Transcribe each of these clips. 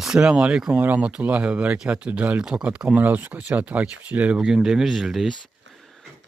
Esselamu Aleyküm ve Rahmetullahi ve Berekatü. Değerli Tokat Kameralı Su Kaçağı takipçileri bugün Demircil'deyiz.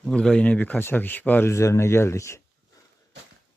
Burada yine bir kaçak ihbar üzerine geldik.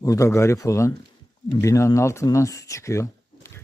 Burada garip olan binanın altından su çıkıyor.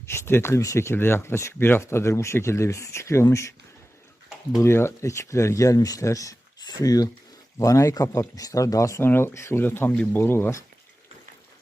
Şiddetli bir şekilde yaklaşık bir haftadır bu şekilde bir su çıkıyormuş. Buraya ekipler gelmişler. Suyu vanayı kapatmışlar. Daha sonra şurada tam bir boru var.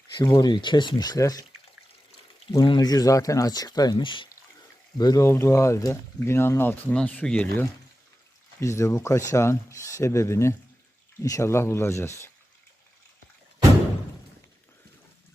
Şu boruyu kesmişler. Bunun ucu zaten açıktaymış. Böyle olduğu halde binanın altından su geliyor. Biz de bu kaçağın sebebini inşallah bulacağız.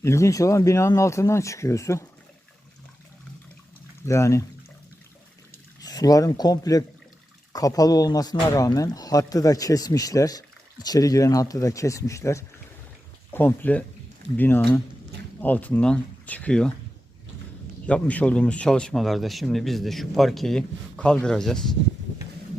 İlginç olan binanın altından çıkıyor su. Yani suların komple kapalı olmasına rağmen hattı da kesmişler. İçeri giren hattı da kesmişler. Komple binanın altından çıkıyor. Yapmış olduğumuz çalışmalarda şimdi biz de şu parkeyi kaldıracağız.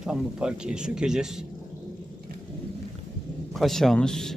Tam bu parkeyi sökeceğiz. Kaçağımız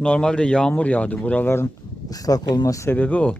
normalde yağmur yağdı. Buraların ıslak olması sebebi o.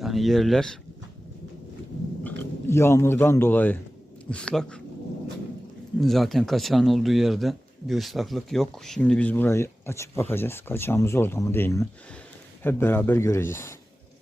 Yani yerler yağmurdan dolayı ıslak. Zaten kaçağın olduğu yerde bir ıslaklık yok. Şimdi biz burayı açıp bakacağız. Kaçağımız orada mı değil mi? Hep beraber göreceğiz.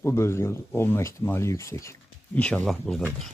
Bu bölge olma ihtimali yüksek. İnşallah buradadır.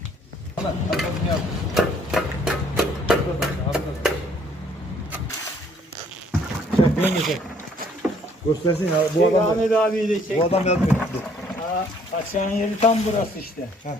Göstersin ya bu Çek adam Ahmet abiyi de çek. bu adam yardım etti. Ha, Kaçağın yeri tam burası işte. Abi.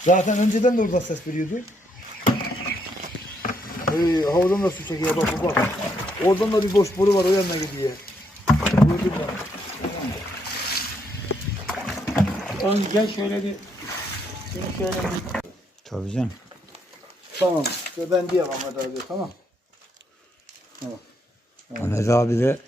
Zaten önceden de orada ses veriyordu. Hey, havadan da su çekiyor bak bak. bak. Oradan da bir boş boru var o yanına gidiyor. Gördün mü? Oğlum gel şöyle bir şunu şöyle bir Tabii canım. Tamam. İşte ben diyemem Ahmet abi tamam. Ahmet abi de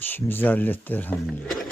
işimizi halletti elhamdülillah.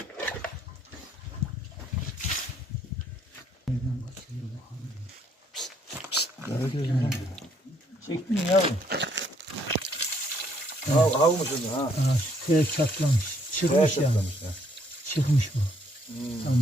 Çektin mi yavrum? Hav, hav mı şimdi ha? Ha, şu kaya çatlamış. Çıkmış ha. Çıkmış bu. Tam buradan.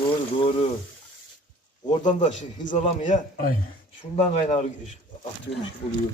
Doğru doğru. Oradan da şey, hız alamıyor. Aynen. Şundan kaynağı atıyormuş gibi oluyor.